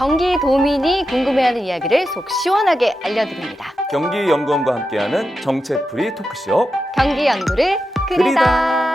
경기도민이 궁금해하는 이야기를 속 시원하게 알려드립니다. 경기 연구원과 함께하는 정책풀이 토크쇼. 경기 연구를 그리다.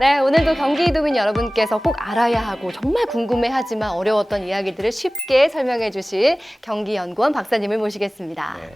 네, 오늘도 경기도민 여러분께서 꼭 알아야 하고 정말 궁금해하지만 어려웠던 이야기들을 쉽게 설명해 주실 경기연구원 박사님을 모시겠습니다. 네.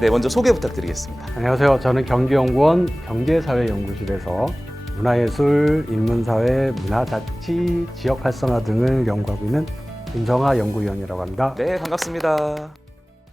네, 먼저 소개 부탁드리겠습니다. 안녕하세요. 저는 경기연구원 경제사회연구실에서 문화예술, 인문사회, 문화자치, 지역 활성화 등을 연구하고 있는 김성하 연구위원이라고 합니다. 네, 반갑습니다.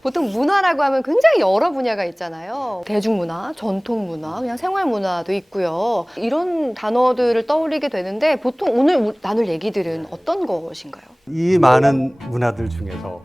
보통 문화라고 하면 굉장히 여러 분야가 있잖아요. 대중문화, 전통문화, 그냥 생활문화도 있고요. 이런 단어들을 떠올리게 되는데 보통 오늘 우- 나눌 얘기들은 어떤 것인가요? 이 많은 문화들 중에서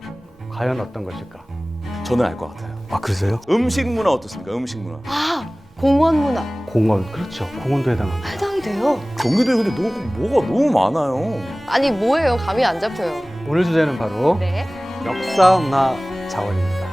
과연 어떤 것일까? 저는 알 것 같아요. 아, 그러세요? 음식 문화 어떻습니까? 음식 문화. 아, 공원 문화. 공원, 그렇죠. 공원도 해당합니다. 해당이 돼요. 경기도에 근데 너무, 뭐가 너무 많아요. 아니, 뭐예요? 감이 안 잡혀요. 오늘 주제는 바로 네. 역사 문화 자원입니다.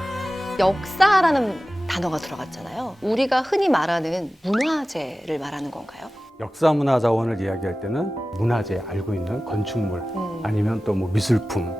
역사라는 단어가 들어갔잖아요. 우리가 흔히 말하는 문화재를 말하는 건가요? 역사 문화 자원을 이야기할 때는 문화재 알고 있는 건축물 음. 아니면 또 뭐 미술품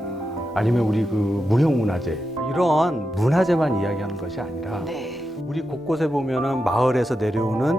아니면 우리 그 무형 문화재 이런 문화재만 이야기하는 것이 아니라 네. 우리 곳곳에 보면은 마을에서 내려오는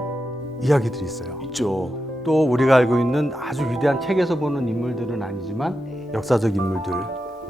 이야기들이 있어요. 있죠. 또 우리가 알고 있는 아주 위대한 책에서 보는 인물들은 아니지만 역사적 인물들,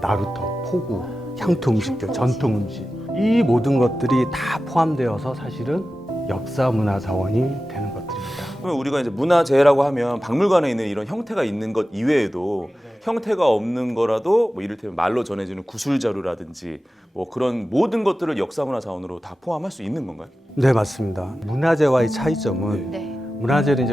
나루터, 포구, 향토 음식들, 전통 음식 이 모든 것들이 다 포함되어서 사실은 역사 문화 자원이 되는 것들입니다. 그러면 우리가 이제 문화재라고 하면 박물관에 있는 이런 형태가 있는 것 이외에도 형태가 없는 거라도 뭐 이를테면 말로 전해지는 구술 자료라든지 뭐 그런 모든 것들을 역사문화 자원으로 다 포함할 수 있는 건가요? 네, 맞습니다. 문화재와의 차이점은 네. 문화재를 이제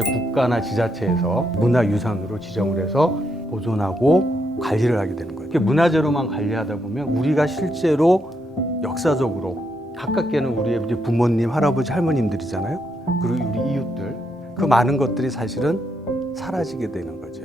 국가나 지자체에서 문화유산으로 지정을 해서 보존하고 관리를 하게 되는 거예요. 문화재로만 관리하다 보면 우리가 실제로 역사적으로 가깝게는 우리의 이제 부모님, 할아버지, 할머님들이잖아요. 그리고 우리 이웃들 그 많은 것들이 사실은 사라지게 되는 거죠.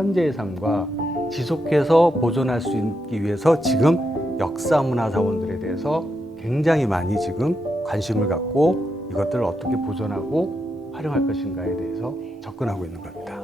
현재의 삶과 지속해서 보존할 수 있기 위해서 지금 역사 문화 자원들에 대해서 굉장히 많이 지금 관심을 갖고 이것들을 어떻게 보존하고 활용할 것인가에 대해서 접근하고 있는 겁니다.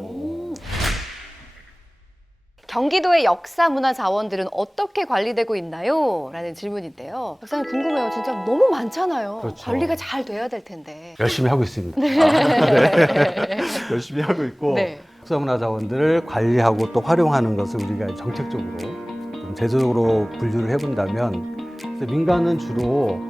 경기도의 역사 문화 자원들은 어떻게 관리되고 있나요? 라는 질문인데요. 박사님 궁금해요. 진짜 너무 많잖아요. 그렇죠. 관리가 잘 돼야 될 텐데. 열심히 하고 있습니다. 네. 열심히 하고 있고 네. 역사문화 자원들을 관리하고 또 활용하는 것을 우리가 정책적으로 좀 제도적으로 분류를 해본다면 민간은 주로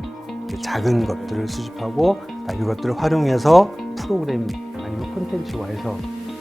작은 것들을 수집하고 아, 이것들을 활용해서 프로그램 아니면 콘텐츠화해서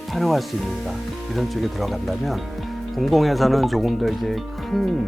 활용할 수 있는가 이런 쪽에 들어간다면 공공에서는 조금 더 이제 큰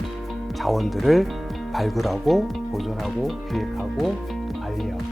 자원들을 발굴하고 보존하고 기획하고 또 관리하고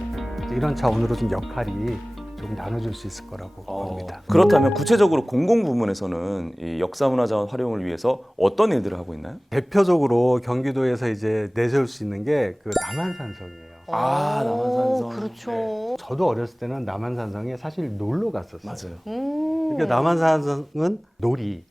이런 차원으로 좀 역할이 좀 나눠질 수 있을 거라고 봅니다. 그렇다면 구체적으로 공공 부문에서는 이 역사문화 자원 활용을 위해서 어떤 일들을 하고 있나요? 대표적으로 경기도에서 이제 내세울 수 있는 게 그 남한산성이에요. 아, 남한산성. 그렇죠. 저도 어렸을 때는 남한산성에 사실 놀러 갔었어요. 맞아요. 음. 그러니까 남한산성은 놀이,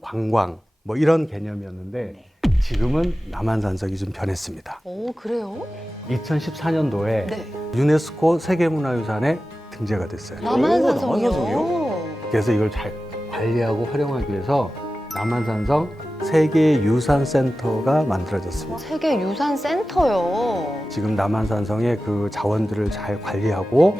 관광 뭐 이런 개념이었는데 지금은 남한산성이 좀 변했습니다. 오, 그래요? 2014년도에 네. 유네스코 세계문화유산에 등재가 됐어요. 남한산성이요. 그래서 이걸 잘 관리하고 활용하기 위해서 남한산성 세계 유산 센터가 만들어졌습니다. 세계 유산 센터요. 지금 남한산성의 그 자원들을 잘 관리하고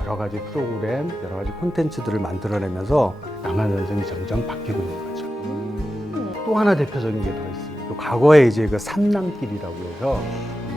여러 가지 프로그램, 여러 가지 콘텐츠들을 만들어내면서 남한산성이 점점 바뀌고 있는 거죠. 음. 또 하나 대표적인 게 더 있습니다. 또 과거에 이제 그 삼남길이라고 해서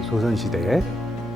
조선 시대에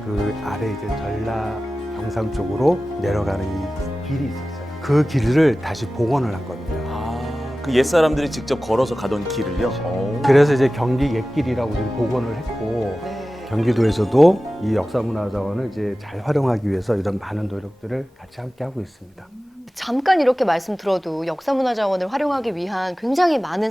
그 아래 이제 전라 경상 쪽으로 내려가는 이 길이 있었어요. 그 길을 다시 복원을 한 겁니다. 아, 그 옛사람들이 직접 걸어서 가던 길을요? 오. 그래서 이제 경기 옛길이라고 지금 복원을 했고 네. 경기도에서도 이 역사문화자원을 이제 잘 활용하기 위해서 이런 많은 노력들을 같이 함께 하고 있습니다. 잠깐 이렇게 말씀 들어도 역사문화자원을 활용하기 위한 굉장히 많은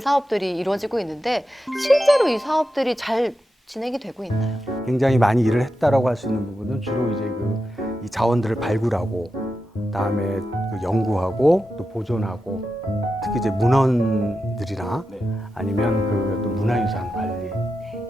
사업들이 이루어지고 있는데 실제로 이 사업들이 잘 진행이 되고 있나요? 굉장히 많이 일을 했다라고 할 수 있는 부분은 주로 이제 그 이 자원들을 발굴하고 그다음에 그 연구하고 또 보존하고 특히 이제 문헌들이나 네. 아니면 그또 문화유산 관리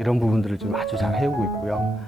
이런 부분들을 좀 아주 잘 해오고 있고요.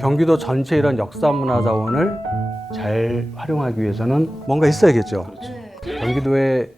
경기도 전체 이런 역사 문화 자원을 잘 활용하기 위해서는 뭔가 있어야겠죠. 경기도에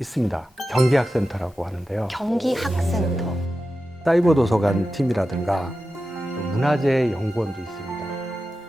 있습니다. 경기학센터라고 하는데요. 경기학센터. 사이버 도서관 팀이라든가 또 문화재 연구원도 있습니다.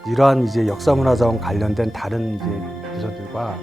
이러한 이제 역사문화자원 관련된 다른 이제 부서들과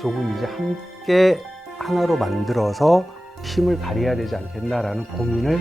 조금 이제 함께 하나로 만들어서 힘을 발휘해야 되지 않겠나라는 고민을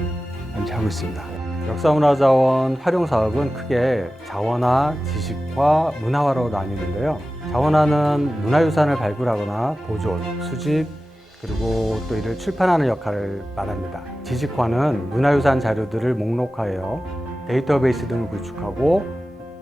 현재 하고 있습니다. 역사문화자원 활용 사업은 크게 자원화, 지식화, 문화화로 나뉘는데요. 자원화는 문화유산을 발굴하거나 보존, 수집, 그리고 또 이를 출판하는 역할을 말합니다. 지식화는 문화유산 자료들을 목록하여 데이터베이스 등을 구축하고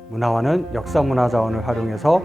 문화화는 역사문화자원을 활용해서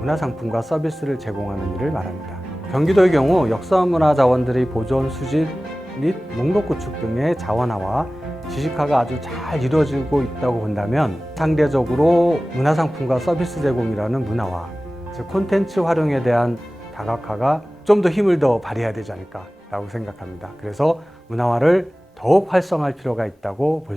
문화상품과 서비스를 제공하는 일을 말합니다. 경기도의 경우 역사문화자원들의 보존, 수집 및 목록 구축 등의 자원화와 지식화가 아주 잘 이루어지고 있다고 본다면 상대적으로 문화상품과 서비스 제공이라는 문화화, 즉 콘텐츠 활용에 대한 다각화가 좀 더 힘을 더 발휘해야 되지 않을까라고 생각합니다. 그래서 문화화를 더욱 활성화할 필요가 있다고 볼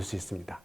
수 있습니다.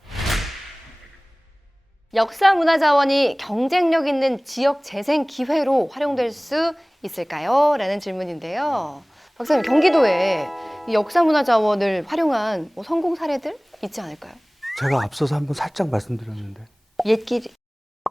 역사 문화 자원이 경쟁력 있는 지역 재생 기회로 활용될 수 있을까요? 라는 질문인데요. 박사님, 경기도에 이 역사 문화 자원을 활용한 뭐 성공 사례들 있지 않을까요? 제가 앞서서 한번 살짝 말씀드렸는데 옛길,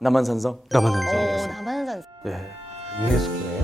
남한산성. 남한산성 어, 남한산. 예, 유네스코에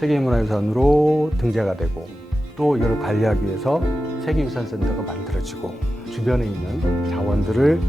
세계문화유산으로 등재가 되고 또 이걸 관리하기 위해서 세계유산센터가 만들어지고 주변에 있는 자원들을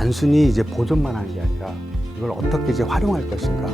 단순히 이제 보존만 하는 게 아니라 이걸 어떻게 이제 활용할 것인가.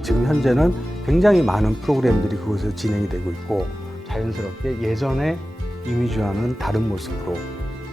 지금 현재는 굉장히 많은 프로그램들이 그곳에서 진행이 되고 있고 자연스럽게 예전의 이미지와는 다른 모습으로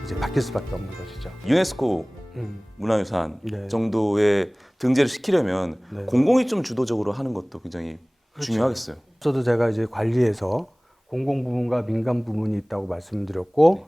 이제 바뀔 수밖에 없는 것이죠. 유네스코 음, 문화유산 네. 정도의 등재를 시키려면 네. 공공이 좀 주도적으로 하는 것도 굉장히 중요하겠어요. 저도 제가 이제 관리해서 공공 부문과 민간 부문이 있다고 말씀드렸고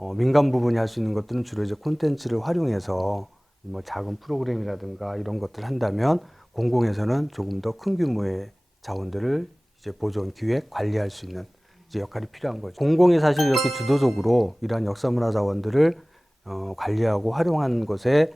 어, 민간 부분이 할 수 있는 것들은 주로 이제 콘텐츠를 활용해서 뭐 작은 프로그램이라든가 이런 것들 을 한다면 공공에서는 조금 더 큰 규모의 자원들을 이제 보존, 기획, 관리할 수 있는 이제 역할이 필요한 거죠. 공공이 사실 이렇게 주도적으로 이러한 역사문화 자원들을 어, 관리하고 활용하는 것에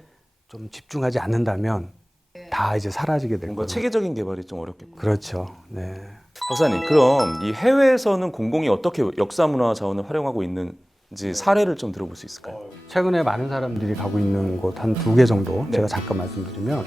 좀 집중하지 않는다면 다 이제 사라지게 될 거죠. 체계적인 개발이 좀 어렵겠고. 그렇죠. 네. 박사님, 그럼 이 해외에서는 공공이 어떻게 역사 문화 자원을 활용하고 있는 지 사례를 좀 들어볼 수 있을까요? 최근에 많은 사람들이 가고 있는 곳 한 두 개 정도 네. 제가 잠깐 말씀드리면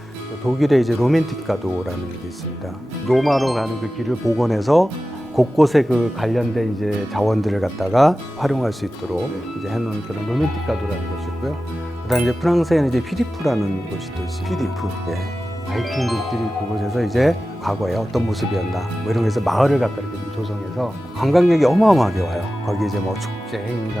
독일에 이제 로맨틱 가도라는 게 있습니다. 로마로 가는 그 길을 복원해서 곳곳에 그 관련된 이제 자원들을 갖다가 활용할 수 있도록 네. 이제 해놓은 그런 로맨틱 가도라는 곳이고요. 그다음 이제 프랑스에는 이제 피리프라는 곳이 또 있습니다. 피디프. 예. 바이킹족들이 그곳에서 이제 과거에 어떤 모습이었나 뭐 이런 거에서 마을을 이렇게 좀 조성해서 관광객이 어마어마하게 와요. 거기 이제 뭐 축제 행사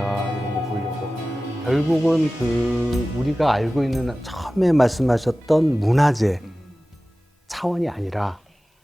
이런 거 보려고. 결국은 그 우리가 알고 있는 처음에 말씀하셨던 문화재 차원이 아니라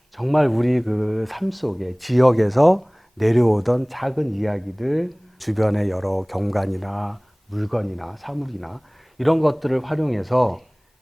정말 우리 그 삶 속에 지역에서 내려오던 작은 이야기들 주변의 여러 경관이나 물건이나 사물이나 이런 것들을 활용해서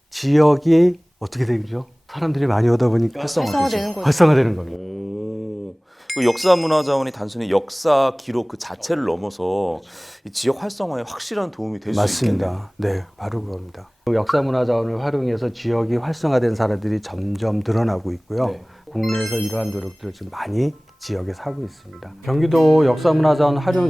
지역이 어떻게 되죠? 사람들이 많이 오다 보니까 활성화되는 거죠. 활성화되는 겁니다. 오. 그 역사 문화 자원이 단순히 역사 기록 그 자체를 넘어서 이 지역 활성화에 확실한 도움이 될 수 있겠네요. 맞습니다. 네, 바로 그겁니다. 역사 문화 자원을 활용해서 지역이 활성화된 사례들이 점점 늘어나고 있고요. 네. 국내에서 이러한 노력들을 지금 많이 지역에 사고 있습니다. 경기도 역사문화자원 활용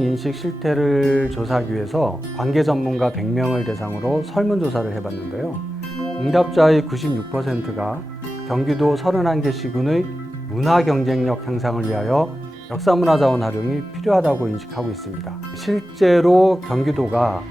인식 실태를 조사하기 위해서 관계 전문가 100명을 대상으로 설문조사를 해봤는데요. 응답자의 96%가 경기도 31개 시군의 문화 경쟁력 향상을 위하여 역사문화 자원 활용이 필요하다고 인식하고 있습니다. 실제로 경기도가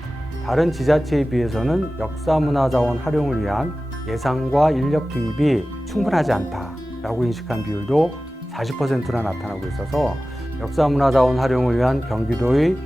다른 지자체에 비해서는 역사문화 자원 활용을 위한 예산과 인력 투입이 충분하지 않다라고 인식한 비율도 40%나 나타나고 있어서 역사문화 자원 활용을 위한 경기도의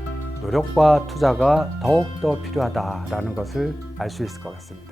노력과 투자가 더욱더 필요하다라는 것을 알 수 있을 것 같습니다.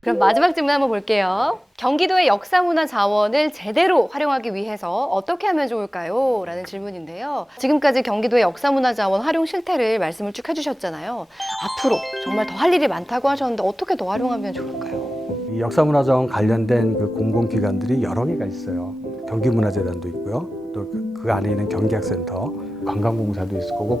그럼 마지막 질문 한번 볼게요. 경기도의 역사문화 자원을 제대로 활용하기 위해서 어떻게 하면 좋을까요? 라는 질문인데요. 지금까지 경기도의 역사문화 자원 활용 실태를 말씀을 쭉 해주셨잖아요. 앞으로 정말 더 할 일이 많다고 하셨는데 어떻게 더 활용하면 좋을까요? 이 역사문화 자원 관련된 그 공공기관들이 여러 개가 있어요. 경기문화재단도 있고요. 또 그 안에 있는 경기학센터, 관광공사도 있을 거고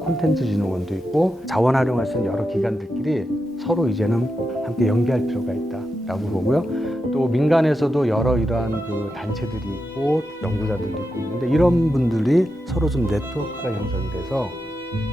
콘텐츠진흥원도 있고 자원 활용할 수 있는 여러 기관들끼리 서로 이제는 함께 연계할 필요가 있다라고 보고요. 또 민간에서도 여러 이러한 그 단체들이 있고 연구자들이 있고 있는데 이런 분들이 서로 좀 네트워크가 형성이 돼서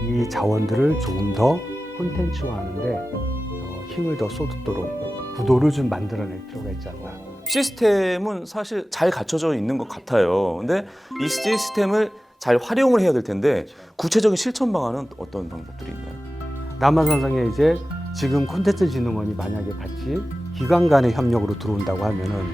이 자원들을 조금 더 콘텐츠화하는데 어, 힘을 더 쏟도록 구도를 좀 만들어낼 필요가 있지 않나. 시스템은 사실 잘 갖춰져 있는 것 같아요. 근데 이 시스템을 잘 활용을 해야 될 텐데 구체적인 실천 방안은 어떤 방법들이 있나요? 남한산성에 이제 지금 콘텐츠 진흥원이 만약에 같이 기관 간의 협력으로 들어온다고 하면은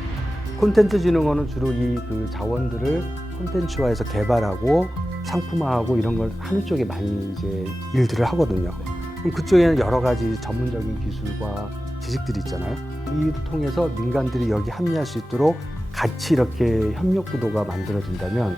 콘텐츠 진흥원은 주로 이 그 자원들을 콘텐츠화해서 개발하고 상품화하고 이런 걸 하는 쪽에 많이 이제 일들을 하거든요. 그럼 그쪽에는 여러 가지 전문적인 기술과 지식들이 있잖아요. 이를 통해서 민간들이 여기 합류할 수 있도록 같이 이렇게 협력 구도가 만들어진다면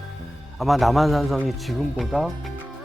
아마 남한산성이 지금보다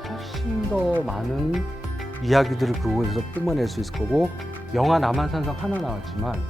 훨씬 더 많은 이야기들을 그곳에서 뿜어낼 수 있을 거고 영화 남한산성 하나 나왔지만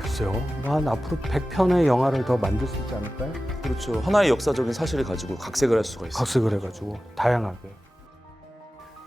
글쎄요 한 앞으로 100편의 영화를 더 만들 수 있지 않을까요? 그렇죠. 하나의 역사적인 사실을 가지고 각색을 할 수가 있어요. 각색을 해가지고 다양하게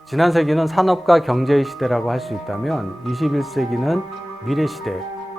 지난 세기는 산업과 경제의 시대라고 할 수 있다면 21세기는 미래 시대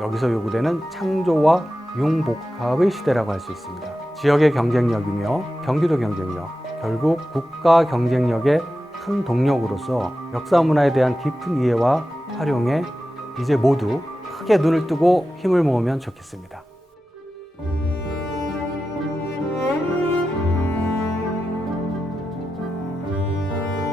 여기서 요구되는 창조와 융복합의 시대라고 할 수 있습니다. 지역의 경쟁력이며 경기도 경쟁력 결국 국가 경쟁력의 큰 동력으로서 역사 문화에 대한 깊은 이해와 활용에 이제 모두 크게 눈을 뜨고 힘을 모으면 좋겠습니다.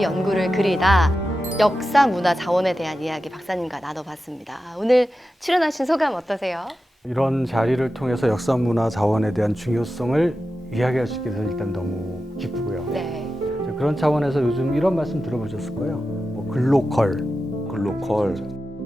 경기 연구를 그리다 역사 문화 자원에 대한 이야기 박사님과 나눠봤습니다. 오늘 출연하신 소감 어떠세요? 이런 자리를 통해서 역사 문화 자원에 대한 중요성을 이야기할 수 있게 돼서 일단 너무 기쁘고요. 네. 그런 차원에서 요즘 이런 말씀 들어보셨을 거예요. 뭐 글로컬, 글로컬.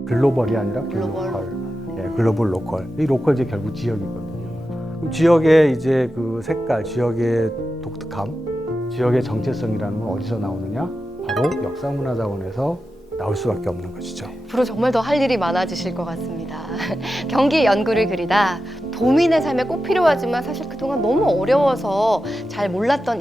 글로벌이 아니라 글로벌. 글로컬. 예, 글로벌 로컬. 이 로컬 이제 결국 지역이거든요. 그럼 지역의 이제 그 색깔, 지역의 독특함, 지역의 정체성이라는 건 어디서 나오느냐? 바로 역사문화자원에서 나올 수밖에 없는 것이죠. 앞으로 정말 더 할 일이 많아지실 것 같습니다. 경기 연구를 그리다 도민의 삶에 꼭 필요하지만 사실 그동안 너무 어려워서 잘 몰랐던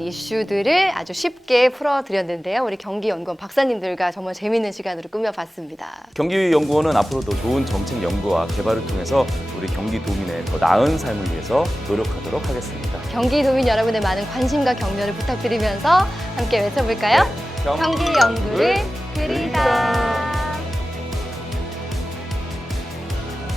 이슈들을 아주 쉽게 풀어드렸는데요. 우리 경기 연구원 박사님들과 정말 재미있는 시간으로 꾸며봤습니다. 경기 연구원은 앞으로도 좋은 정책 연구와 개발을 통해서 우리 경기 도민의 더 나은 삶을 위해서 노력하도록 하겠습니다. 경기 도민 여러분의 많은 관심과 격려를 부탁드리면서 함께 외쳐볼까요? 경기 연구를 그리다.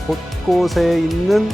곳곳에 있는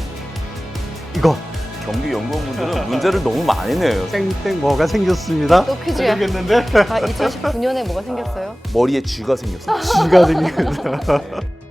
이거 경기 연구원분들은 문제를 너무 많이 내요. 땡땡 뭐가 생겼습니다. 또 퀴즈야. 생겼는데 아, 2019년에 뭐가 생겼어요? 머리에 쥐가 생겼어요. 쥐가 생겼어.